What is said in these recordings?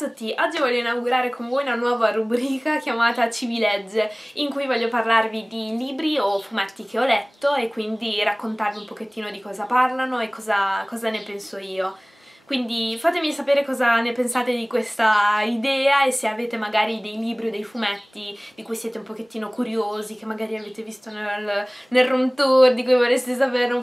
tutti, oggi voglio inaugurare con voi una nuova rubrica chiamata Civilegge in cui voglio parlarvi di libri o fumetti che ho letto e quindi raccontarvi un pochettino di cosa parlano e cosa, cosa ne penso io. Quindi fatemi sapere cosa ne pensate di questa idea e se avete magari dei libri o dei fumetti di cui siete un pochettino curiosi, che magari avete visto nel, nel room tour, di cui vorreste sapere un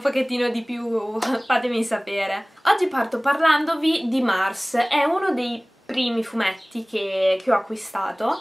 pochettino di più, fatemi sapere. Oggi parto parlandovi di Mars, è uno dei primi fumetti che, che ho acquistato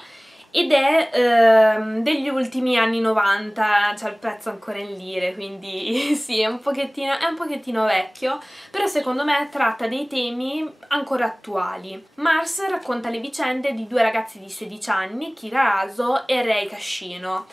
ed è ehm, degli ultimi anni 90, c'è il prezzo ancora in lire, quindi sì, è un, pochettino, è un pochettino vecchio, però secondo me tratta dei temi ancora attuali. Mars racconta le vicende di due ragazzi di 16 anni, Kira Aso e Rei Cascino.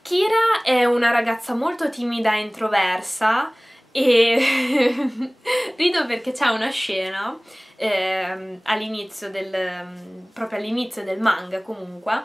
Kira è una ragazza molto timida e introversa e rido perché c'è una scena eh, all'inizio del, proprio all'inizio del manga comunque,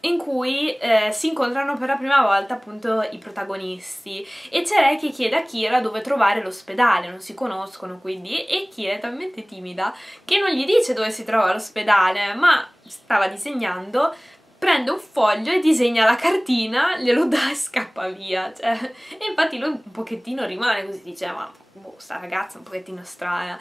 in cui eh, si incontrano per la prima volta appunto i protagonisti. E c'è lei che chiede a Kira dove trovare l'ospedale, non si conoscono quindi e Kira è talmente timida che non gli dice dove si trova l'ospedale ma stava disegnando prende un foglio e disegna la cartina, glielo dà e scappa via cioè, e infatti lui un pochettino rimane così, dice ma boh, sta ragazza è un pochettino strana.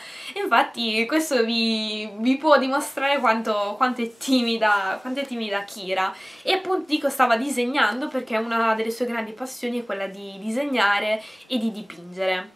Infatti questo vi, vi può dimostrare quanto, quanto, è timida, quanto è timida Kira. E appunto dico stava disegnando perché una delle sue grandi passioni è quella di disegnare e di dipingere.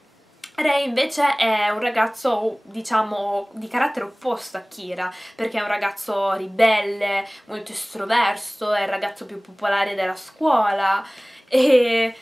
Ray invece è un ragazzo, diciamo, di carattere opposto a Kira, perché è un ragazzo ribelle, molto estroverso, è il ragazzo più popolare della scuola. E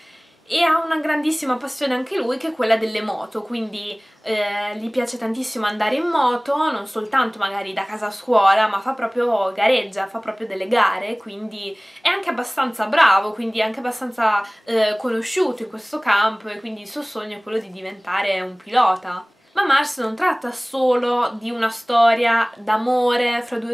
e ha una grandissima passione anche lui che è quella delle moto, quindi eh, gli piace tantissimo andare in moto, non soltanto magari da casa a scuola, ma fa proprio gareggia, fa proprio delle gare, quindi è anche abbastanza bravo, quindi è anche abbastanza eh, conosciuto in questo campo e quindi il suo sogno è quello di diventare un pilota. Ma Mars non tratta solo di una storia d'amore fra due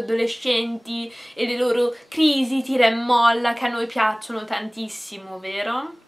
adolescenti e le loro crisi tira e molla che a noi piacciono tantissimo, vero?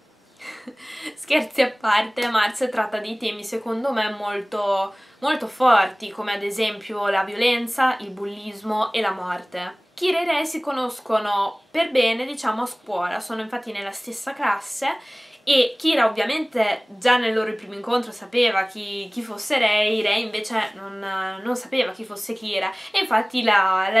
Scherzi a parte, Mars tratta di temi secondo me molto, molto forti, come ad esempio la violenza, il bullismo e la morte. Kira e Rei si conoscono per bene, diciamo, a scuola, sono infatti nella stessa classe e Kira ovviamente già nel loro primo incontro sapeva chi, chi fosse Rei, Rei invece non, non, sapeva chi fosse Kira. E infatti la, la,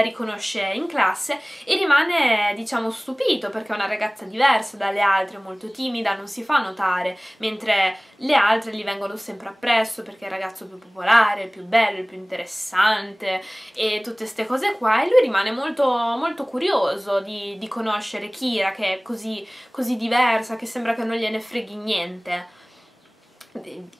riconosce in classe e rimane diciamo stupito perché è una ragazza diversa dalle altre, molto timida, non si fa notare, mentre le altre gli vengono sempre appresso perché è il ragazzo più popolare, il più bello, il più interessante e tutte queste cose qua. E lui rimane molto, molto curioso di, di conoscere Kira che è così, così diversa, che sembra che non gliene gliene freghi niente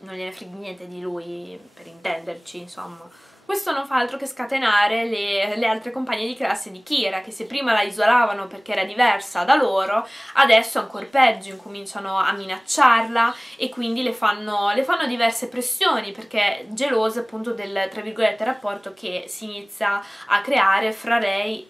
non gliene freghi niente di lui per intenderci insomma questo non fa altro che scatenare le, le, altre compagne di classe di Kira, che se prima la isolavano perché era diversa da loro, adesso ancora peggio, incominciano a minacciarla e quindi le fanno, le fanno diverse pressioni perché gelose appunto del, rapporto che si inizia a creare fra Rei,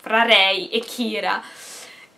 fra Rei e Kira.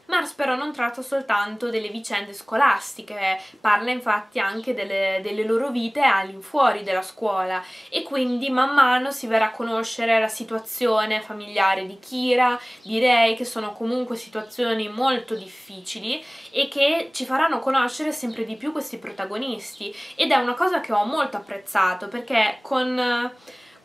Mars però non tratta soltanto delle vicende scolastiche, parla infatti anche delle, delle loro vite all'infuori della scuola e quindi man mano si verrà a conoscere la situazione familiare di Kira, di Rei, che sono comunque situazioni molto difficili e che ci faranno conoscere sempre di più questi protagonisti ed è una cosa che ho molto apprezzato perché con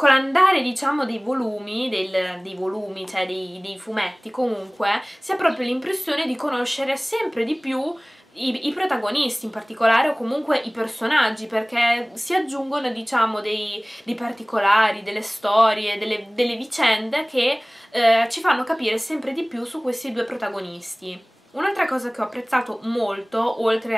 con l'andare diciamo dei volumi, del, dei volumi, cioè dei, dei fumetti comunque, si ha proprio l'impressione di conoscere sempre di più i, i, protagonisti in particolare o comunque i personaggi perché si aggiungono diciamo dei, dei particolari, delle storie, delle, delle vicende che eh, ci fanno capire sempre di più su questi due protagonisti. Un'altra cosa che ho apprezzato molto, oltre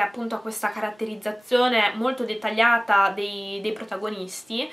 appunto a questa caratterizzazione molto dettagliata dei, dei protagonisti,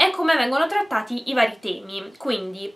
è come vengono trattati i vari temi, quindi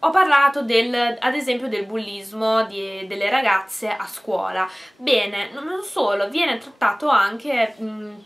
ho parlato del, ad esempio del bullismo di, delle ragazze a scuola, bene, non solo, viene trattato anche... Mh,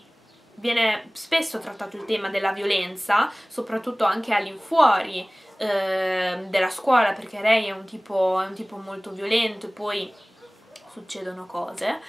viene spesso trattato il tema della violenza, soprattutto anche all'infuori eh, della scuola, perché Ray è un, tipo, è un tipo molto violento e poi succedono cose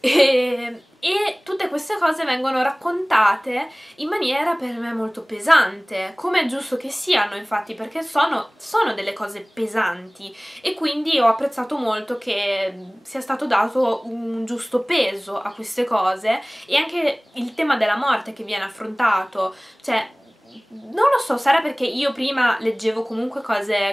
e, e tutte queste cose vengono raccontate in maniera per me molto pesante, come è giusto che siano infatti perché sono, sono delle cose pesanti. E quindi ho apprezzato molto che sia stato dato un giusto peso a queste cose e anche il tema della morte che viene affrontato, cioè non lo so, sarà perché io prima leggevo comunque cose,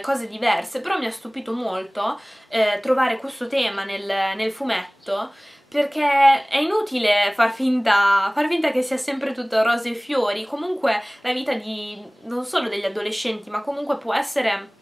cose diverse, però mi ha stupito molto eh, trovare questo tema nel, nel fumetto perché è inutile far finta, far finta che sia sempre tutto rose e fiori, comunque la vita di non solo degli adolescenti, ma comunque può essere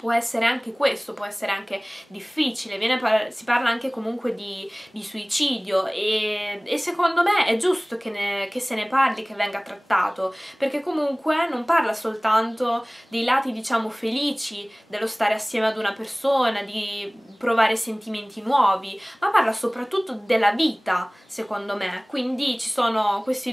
può essere anche questo, può essere anche difficile, par si parla anche comunque di, di suicidio e, e, secondo me è giusto che, ne, che, se ne parli, che venga trattato, perché comunque non parla soltanto dei lati diciamo felici dello stare assieme ad una persona, di provare sentimenti nuovi, ma parla soprattutto della vita, secondo me, quindi ci sono questi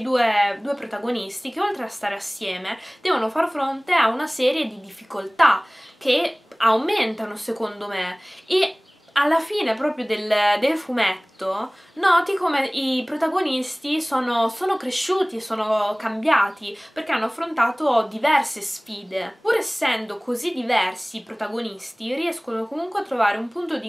due, due protagonisti che oltre a stare assieme devono far fronte a una serie di difficoltà che aumentano secondo me e alla fine proprio del, del, fumetto noti come i protagonisti sono, sono cresciuti, sono cambiati perché hanno affrontato diverse sfide. Pur essendo così diversi i protagonisti riescono comunque a trovare un punto di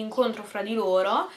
incontro fra di loro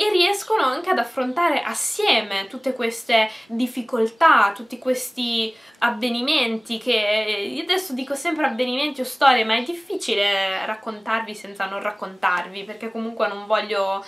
e riescono anche ad affrontare assieme tutte queste difficoltà, tutti questi avvenimenti che io adesso dico sempre avvenimenti o storie, ma è difficile raccontarvi senza non raccontarvi, perché comunque non voglio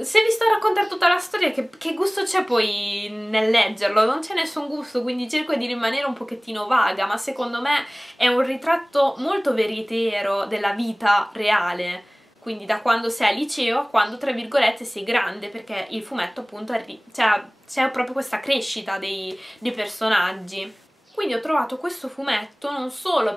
se vi sto a raccontare tutta la storia, che, che gusto c'è poi nel leggerlo? Non c'è nessun gusto, quindi cerco di rimanere un pochettino vaga, ma secondo me è un ritratto molto veritiero della vita reale quindi da quando sei al liceo a quando tra virgolette sei grande perché il fumetto appunto cioè, c'è proprio questa crescita dei, dei, personaggi. Quindi ho trovato questo fumetto non solo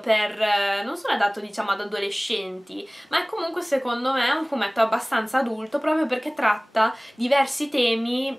per non solo adatto diciamo ad adolescenti ma è comunque secondo me un fumetto abbastanza adulto proprio perché tratta diversi temi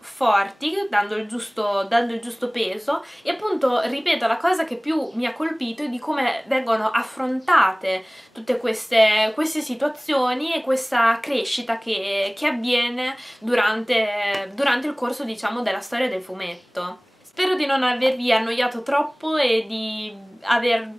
forti, dando il, giusto, dando il giusto peso e appunto, ripeto, la cosa che più mi ha colpito è di come vengono affrontate tutte queste, queste situazioni e questa crescita che, che avviene durante, durante il corso, diciamo, della storia del fumetto. Spero di non avervi annoiato troppo e di aver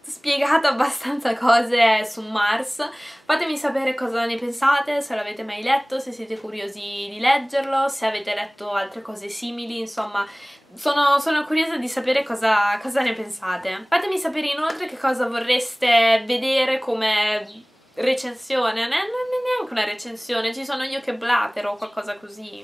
spiegato abbastanza cose su Mars. Fatemi sapere cosa ne pensate, se l'avete mai letto, se siete curiosi di leggerlo, se avete letto altre cose simili, insomma sono, sono curiosa di sapere cosa, cosa ne pensate. Fatemi sapere inoltre che cosa vorreste vedere come recensione, non è, neanche una recensione, ci sono io che blatero o qualcosa così.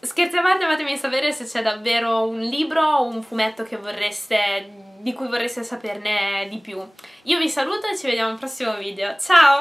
Scherzi a parte, fatemi sapere se c'è davvero un libro o un fumetto che vorreste di cui vorreste saperne di più. Io vi saluto e ci vediamo al prossimo video. Ciao!